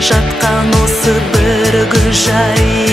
жатқан осы бір гүл жайы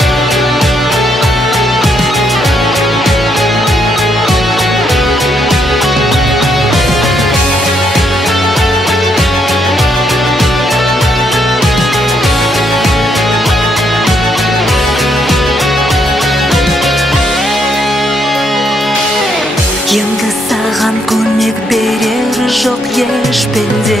саған көмек берер жоқ еш пенде.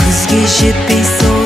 Күзге жетпей солдың